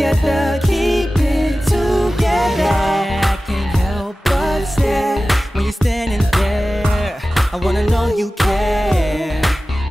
together, keep it together. Yeah, I can't help but stare when you're standing there. I wanna know you care,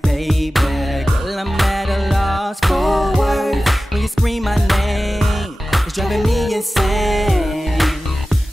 baby. Girl, I'm at a loss for words when you scream my name. It's driving me insane.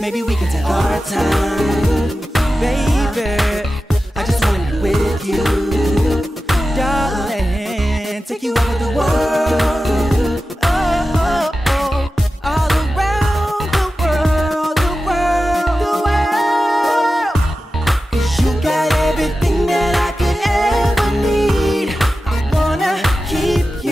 Maybe we can take our time, baby. I just wanna be with you, darling. Take you over the world.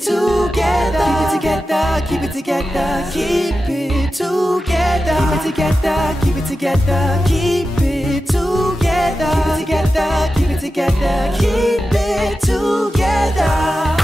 it together. Keep it together. Keep it together. Keep it together. Keep it together. Keep it together. Keep it together. Keep it together. Keep it together. Keep it together.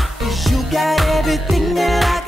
You got everything that I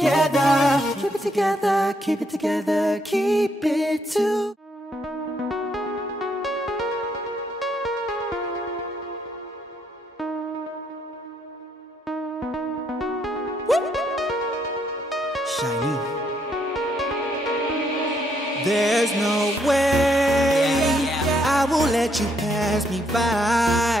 no way yeah, yeah. I won't let you pass me by,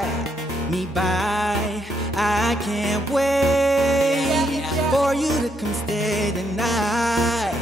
me by. I can't wait yeah, for you to come stay the night,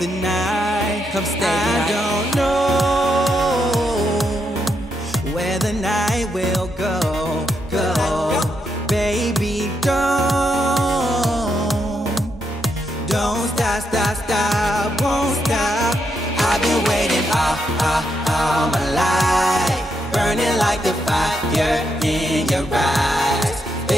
the night. Come stay the night.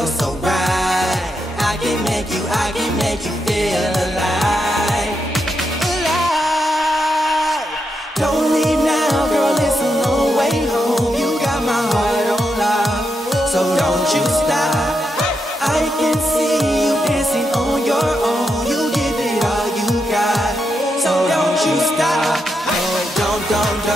feel so right. I can make you, I can make you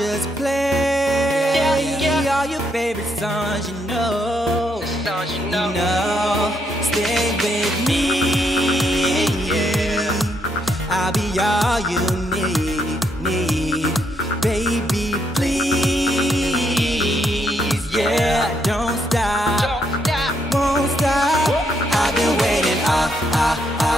just play yeah, yeah. all your favorite songs. You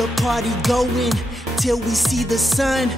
the party going till we see the sun.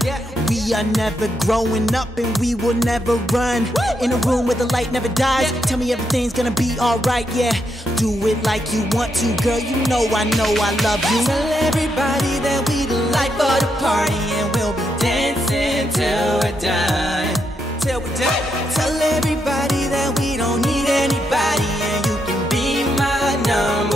We are never growing up and we will never run. In a room where the light never dies. Tell me everything's gonna be alright, yeah. Do it like you want to, girl. You know I know I love you. Tell everybody that we the life of the party and we'll be dancing till we're done. Till we're done. Tell everybody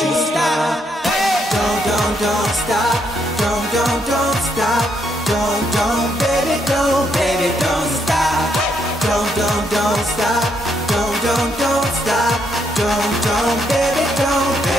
Don't, don't, don't stop. Don't, don't, don't stop. Don't, don't, baby, don't, baby, don't stop. Don't, don't, don't stop. Don't, don't, don't stop. Don't, don't, baby, don't.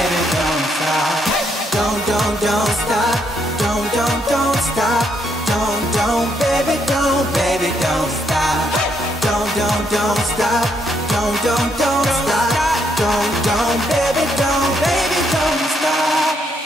baby, don't, baby, don't stop.